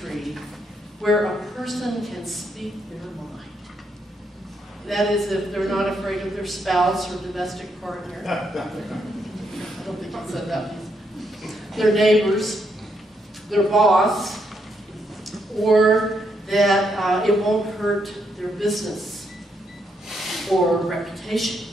country where a person can speak their mind. That is, if they're not afraid of their spouse or domestic partner. I don't think he said that. Their neighbors, their boss, or that uh, it won't hurt their business or reputation.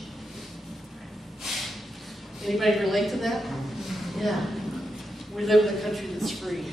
Anybody relate to that? Yeah. We live in a country that's free,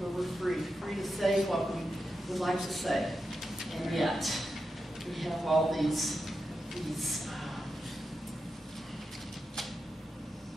where we're free, free to say what we would like to say. And yet, we have all these, these uh,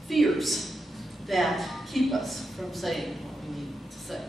fears that keep us from saying what we need to say.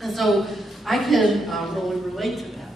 And so I can uh, really relate to that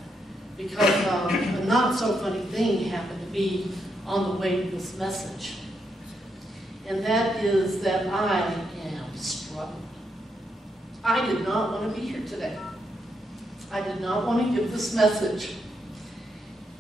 because um, a not so funny thing happened to me on the way to this message. And that is that I am struggling. I did not want to be here today. I did not want to give this message.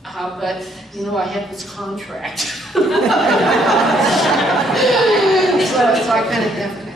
Uh, but, you know, I had this contract. so, so I kind of have to.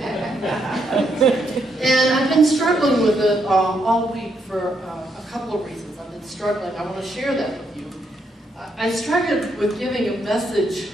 And I've been struggling with it um, all week for uh, a couple of reasons. I've been struggling. I want to share that with you. I struggled with giving a message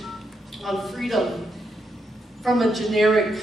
on freedom from a generic, uh,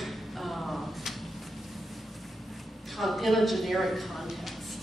in a generic context.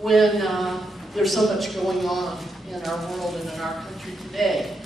When uh, there's so much going on in our world and in our country today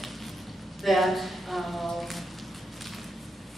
that uh,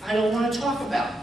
I don't want to talk about.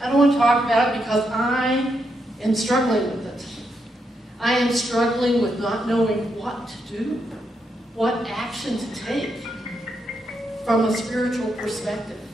I don't want to talk about it because I am struggling with it. I am struggling with not knowing what to do, what action to take from a spiritual perspective.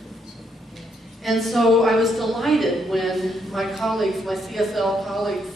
And so I was delighted when my colleagues, my CSL colleagues,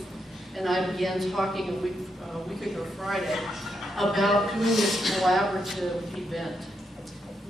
and I began talking a week, a week ago Friday about doing this collaborative event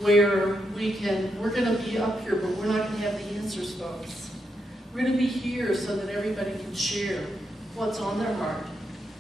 where we can, we're going to be up here, but we're not going to have the answers, folks. We're going to be here so that everybody can share what's on their heart,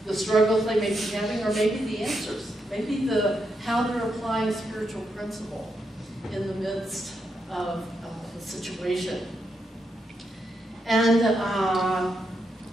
the struggles they may be having, or maybe the answers, maybe the how they're applying spiritual principle in the midst of situation. And, uh,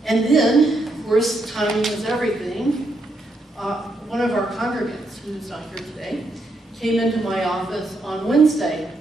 and then, of course, timing is everything. Uh, one of our congregants, who's not here today, came into my office on Wednesday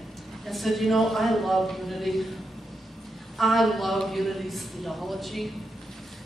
and said, you know, I love unity. I love unity's theology.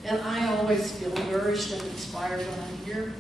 And I always feel nourished and inspired when I'm here.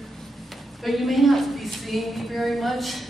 But you may not be seeing me very much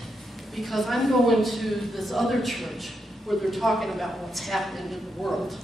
because I'm going to this other church where they're talking about what's happening in the world.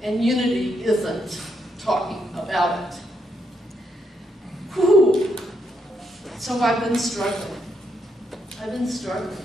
And unity isn't talking about it. Whew. So I've been struggling. I've been struggling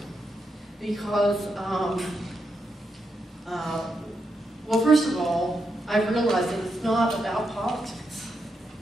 because, um, uh, well, first of all, I've realized that it's not about politics,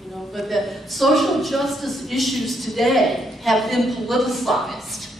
you know, but that social justice issues today have been politicized,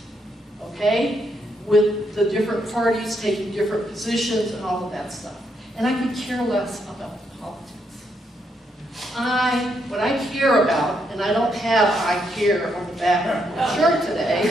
okay, with the different parties taking different positions and all of that stuff. And I could care less about politics. I, what I care about, and I don't have I care on the back of my shirt today,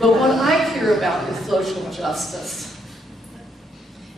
but what I care about is social justice.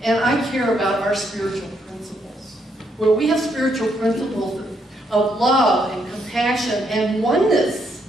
And I care about our spiritual principles. Where we have spiritual principles of love and compassion and oneness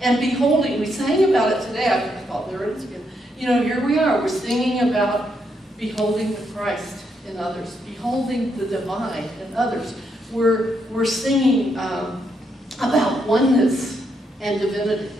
and beholding. We sang about it today. I thought, there it is again. You know, here we are. We're singing about beholding the Christ in others, beholding the divine in others. We're, we're singing um, about oneness and divinity.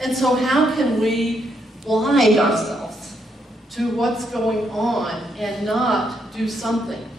And so how can we blind ourselves to what's going on and not do something?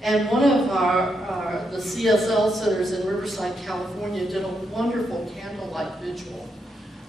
And one of our, our, the CSL centers in Riverside, California did a wonderful candlelight vigil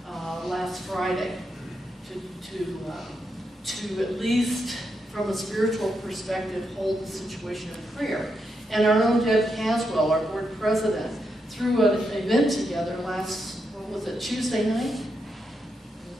uh, last Friday to, to, uh, to at least from a spiritual perspective hold the situation in prayer. And our own Deb Caswell, our board president, threw an event together last, what was it, Tuesday night?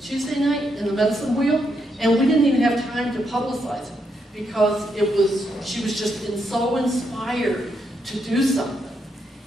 Tuesday night in the medicine wheel, and we didn't even have time to publicize it. because it was, she was just in, so inspired to do something.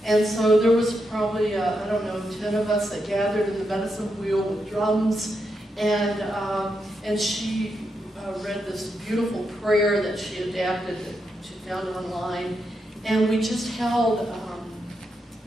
And so there was probably, uh, I don't know, 10 of us that gathered in the medicine wheel with drums. And, uh, and she uh, read this beautiful prayer that she adapted, that she found online. And we just held um,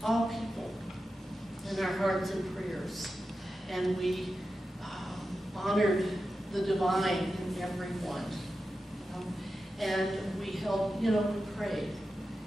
all people in our hearts and prayers. And we um, honored the divine in everyone. Know? And we held, you know, we prayed.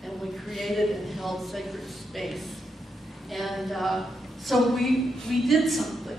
And we created and held sacred space. And uh, so we, we did something,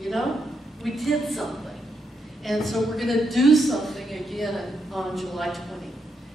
you know? We did something. And so we're going to do something again on July 20.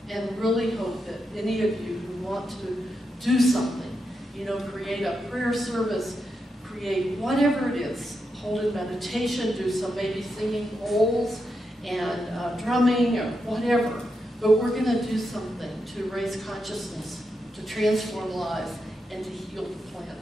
And really hope that any of you who want to do something, you know, create a prayer service, create whatever it is, hold a meditation, do some maybe singing bowls and uh, drumming or whatever. But we're going to do something to raise consciousness, to transform lives, and to heal the planet.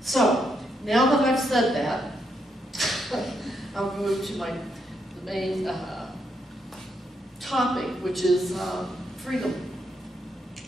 So, now that I've said that, I'll move to my the main uh, topic, which is uh, freedom.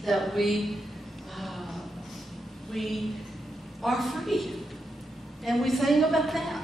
That we uh, we are free, and we sang about that.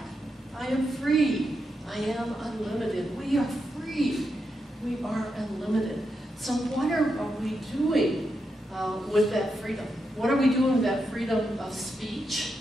I am free. I am unlimited. We are free. We are unlimited. So what are, are we doing uh, with that freedom? What are we doing with that freedom of speech?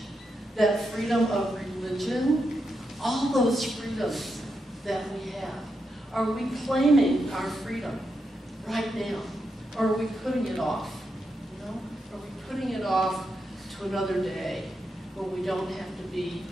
That freedom of religion? All those freedoms that we have. Are we claiming our freedom right now? Or are we putting it off? You know? Are we putting it off to another day where we don't have to be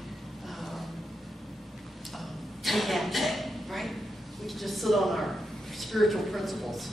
um, um, action, right? We can just sit on our spiritual principles.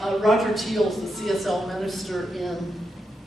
Uh, Roger Teals, the CSL minister in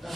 uh,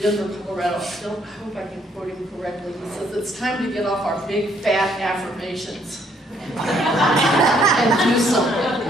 Denver, Colorado, I, don't, hope I can quote him correctly. He says, it's time to get off our big fat affirmations and do something.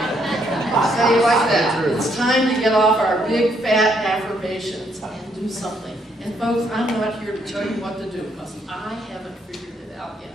Say you like that. It's time to get off our big fat affirmations and do something. And folks, I'm not here to tell you what to do because I haven't figured it out yet.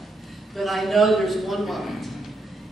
But I know there's one moment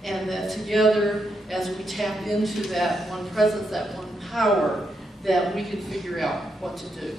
and that together, as we tap into that one presence, that one power, that we can figure out what to do.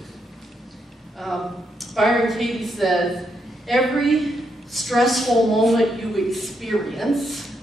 Um, Byron Katie says, every stressful moment you experience,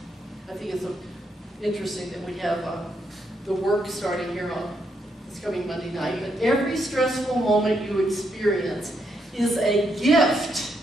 I think it's interesting that we have uh, the work starting here on this coming Monday night, but every stressful moment you experience is a gift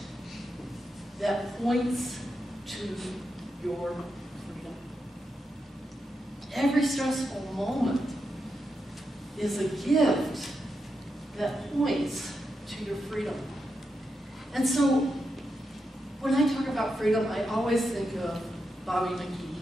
that points to your freedom. every stressful moment is a gift that points to your freedom. And so when I talk about freedom, I always think of Bobby McGee.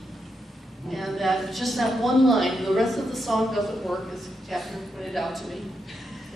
And that just that one line, the rest of the song doesn't work, as Catherine pointed out to me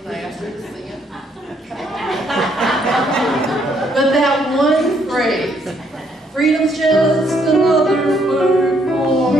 when I asked her to sing it. but that one phrase, freedom's just another word for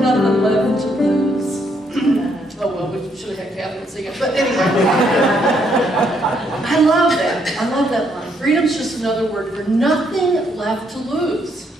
nothing left to lose. oh, well, we should have had Catherine sing it. But anyway. I love that. I love that line. Freedom's just another word for nothing left to lose.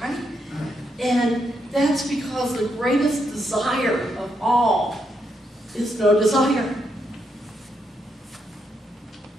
Right? And that's because the greatest desire of all is no desire.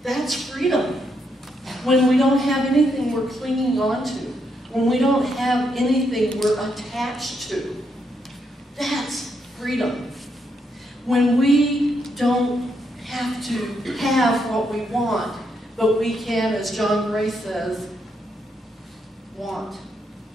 That's freedom. When we don't have anything we're clinging on to, when we don't have anything we're attached to. That's freedom. When we don't have to have what we want, but we can, as John Gray says, want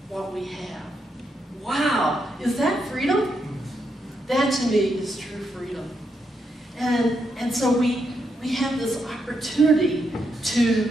what we have. Wow, is that freedom? That to me is true freedom. And, and so we, we have this opportunity to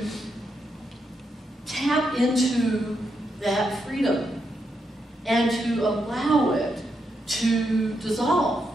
tap into that freedom and to allow it to dissolve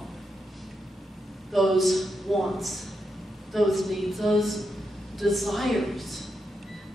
those wants, those needs, those desires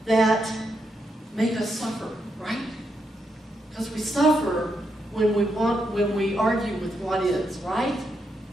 that make us suffer, right? Because we suffer when we want, when we argue with what is, right?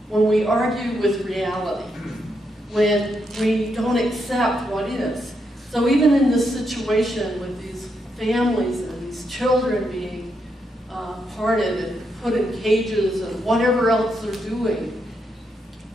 When we argue with reality, when we don't accept what is. So even in this situation with these families and these children being uh, parted and put in cages and whatever else they're doing.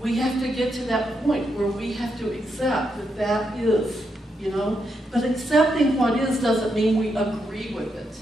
We have to get to that point where we have to accept that that is, you know? But accepting what is doesn't mean we agree with it.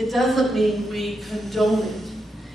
It doesn't mean we condone it.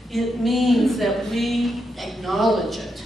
It means that we acknowledge it.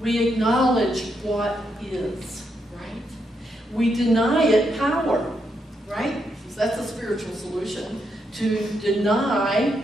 We acknowledge what is, right? We deny it power, right? That's a spiritual solution. To deny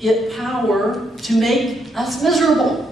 it power to make us miserable?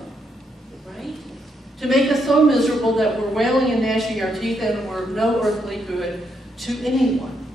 To make us so miserable that we're wailing and gnashing our teeth and we're of no earthly good to anyone.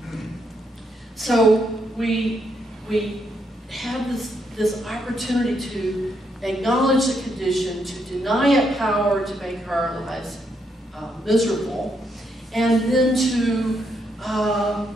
So we, we have this, this opportunity to acknowledge the condition, to deny it power to make our lives uh, miserable, and then to, uh,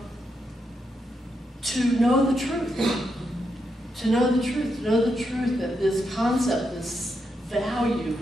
to know the truth. To know the truth, to know the truth that this concept, this value,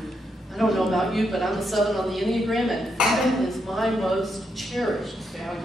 I don't know about you, but I'm a seven on the Enneagram, and freedom is my most cherished value.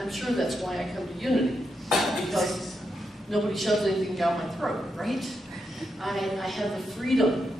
I'm sure that's why I come to Unity, because nobody shoves anything down my throat, right? I, I have the freedom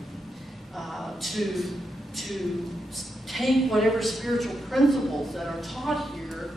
uh, to, to take whatever spiritual principles that are taught here,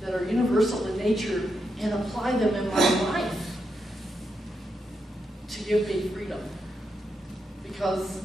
that are universal in nature, and apply them in my life to give me freedom. Because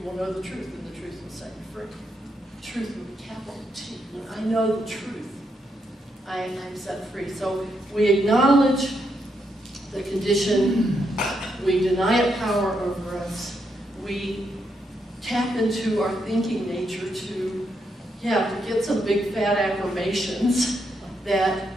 you will know the truth, and the truth will set you free. Truth with a capital T. When I know the truth, I am set free. So we acknowledge the condition, we deny it power over us, we tap into our thinking nature to, yeah, to get some big fat affirmations that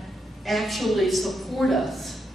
actually support us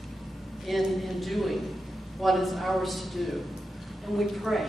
in, in doing what is ours to do. And we pray.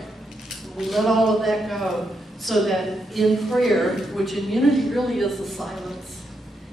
We let all of that go so that in prayer, which in unity really is the silence,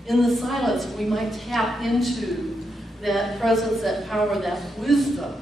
in the silence we might tap into that presence, that power, that wisdom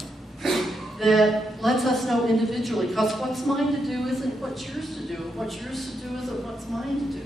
that lets us know individually, because what's mine to do isn't what's yours to do, and what's yours to do isn't what's mine to do.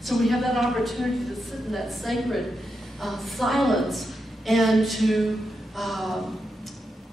So we have that opportunity to sit in that sacred uh, silence and to um,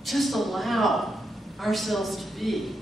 just allow ourselves to be.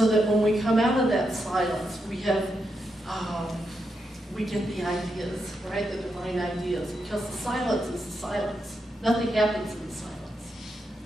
So that when we come out of that silence, we have, um, we get the ideas, right? The divine ideas. Because the silence is the silence. Nothing happens in the silence.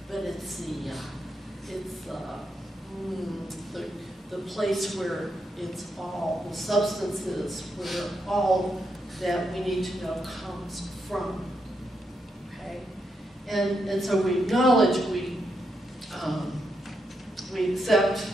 But it's the, uh, it's uh, mm, the, the place where it's all, the substance is, where all that we need to know comes from. Okay? And, and so we acknowledge, we, um, we accept,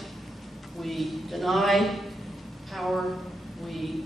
we deny power, we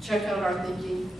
check out our thinking.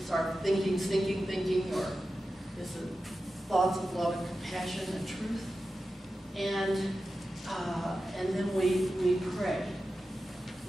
Is our thinking thinking thinking, or is it thoughts of love and compassion and truth? And, uh, and then we, we pray.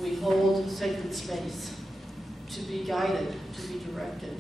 We hold sacred space to be guided, to be directed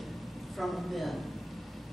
from within.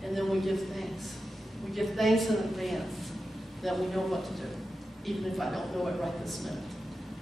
And then we give thanks. We give thanks in advance that we know what to do, even if I don't know it right this minute.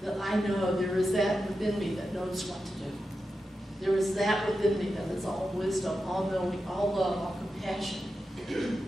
That I know there is that within me that knows what to do. There is that within me that is all wisdom, all knowing, all love, all compassion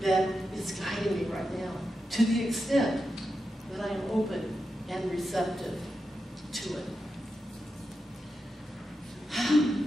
that is guiding me right now to the extent that I am open and receptive to it.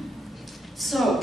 So,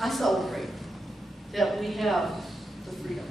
I celebrate that we have the freedom,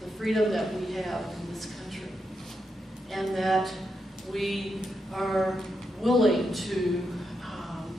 the freedom that we have in this country, and that we are willing to um,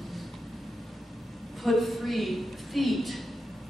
put free feet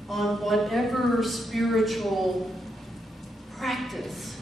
on whatever spiritual practice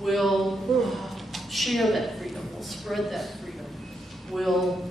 will uh, share that freedom, will spread that freedom, will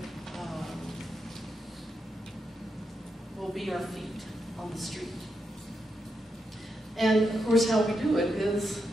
will be our feet on the street. And of course, how we do it is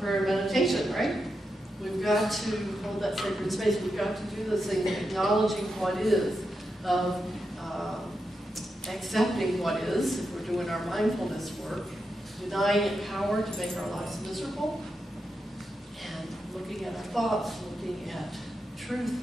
prayer meditation, right? We've got to hold that sacred space. We've got to do this thing, of acknowledging what is, of uh, accepting what is, if we're doing our mindfulness work, denying it power to make our lives miserable, and looking at our thoughts, looking at truth,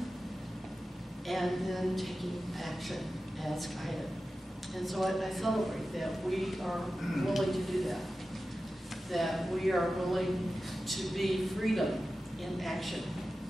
and then taking action as guided. And so I, I celebrate that we are willing to do that. that we are willing to be freedom in action,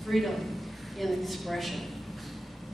freedom in expression,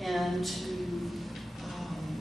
and to um,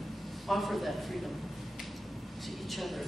offer that freedom to each other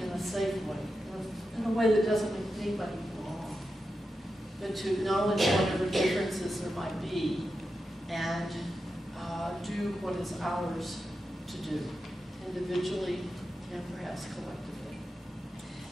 in a safe way, in a way that doesn't make anybody wrong, but to acknowledge whatever differences there might be and uh, do what is ours to do, individually and perhaps collectively.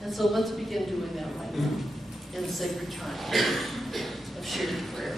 And so let's begin doing that right now in a sacred time of shared prayer.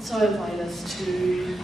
So I invite us to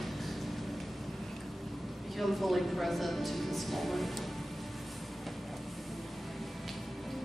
become fully present to this moment.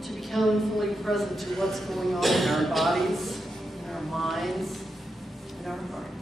To become fully present to what's going on in our bodies, in our minds, in our hearts.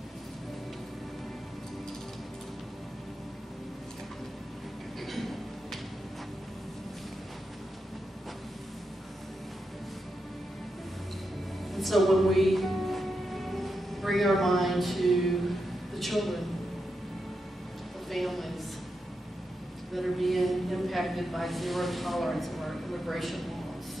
Of our immigration laws,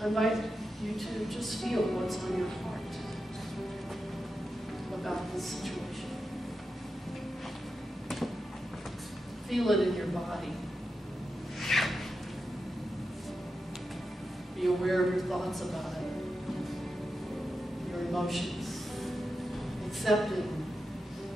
I invite you to just feel what's on your heart about this situation. Feel it in your body. Be aware of your thoughts about it, your emotions. Accepting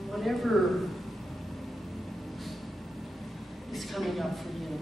whatever is coming up for you.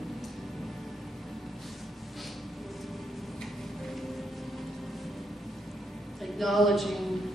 Acknowledging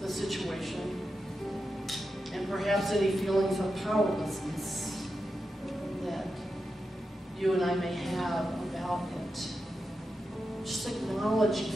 the situation and perhaps any feelings of powerlessness that you and I may have about it just acknowledging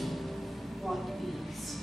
what is.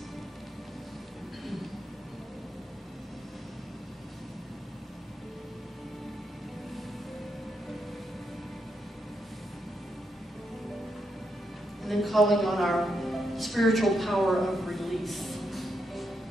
Calling on our spiritual power of release,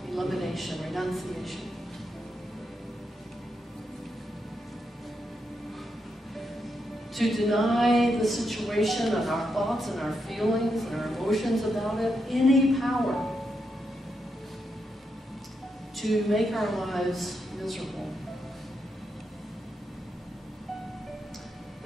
elimination, renunciation. to deny the situation and our thoughts and our feelings and our emotions about it any power to make our lives miserable.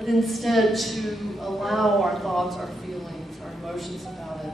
But instead to allow our thoughts, our feelings, our emotions about it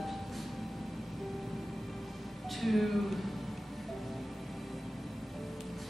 to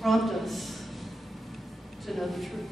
prompt us to know the truth.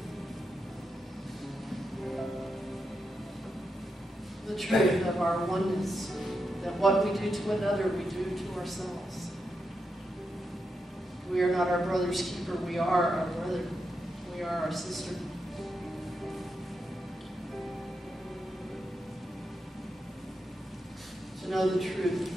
the truth of our oneness, that what we do to another, we do to ourselves. We are not our brother's keeper, we are our brother, we are our sister. Know the truth,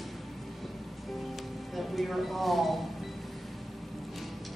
that we are all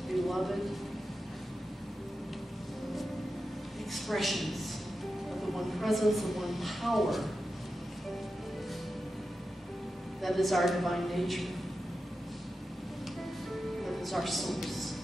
beloved expressions of the one presence, of one power that is our divine nature. That is our source.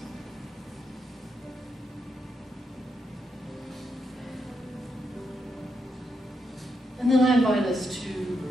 And then I invite us to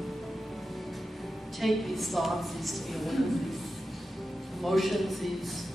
take these thoughts, these feelings, these emotions, these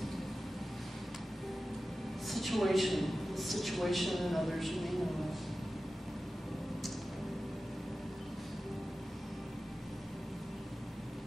situation, the situation and others you may know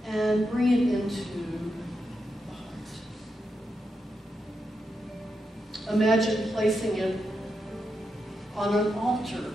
of. And bring it into the heart. Imagine placing it on an altar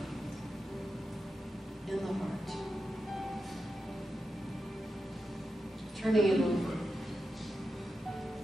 Turning it over.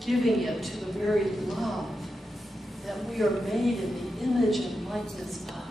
Giving it to the very love that we are made in the image and likeness of.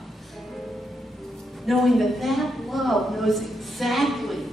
Knowing that that love knows exactly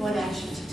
what action to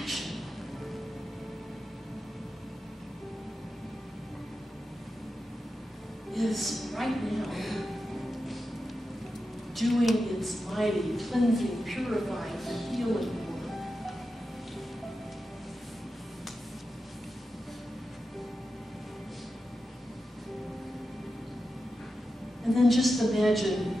And then just imagine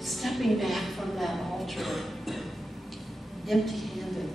stepping back from that altar, empty handed,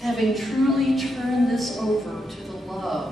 having truly turned this over to the love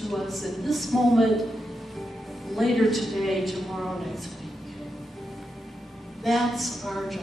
to us in this moment, later today, tomorrow, next week. That's our job.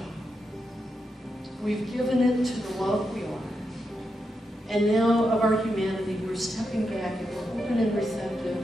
We've given it to the love we are. And now of our humanity, we're stepping back and we're open and receptive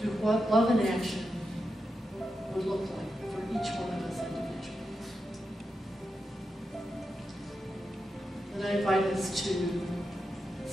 to what love in action would look like for each one of us individually. And I invite us to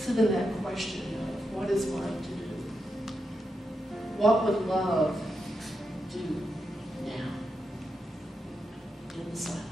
in that question of what is mine to do? What would love do now in the silence?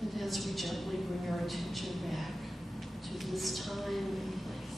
And as we gently bring our attention back to this time and place,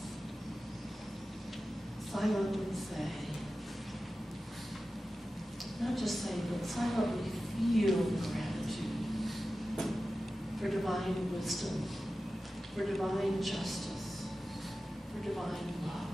silently say, not just say, but silently feel gratitude for divine wisdom, for divine justice, for divine love.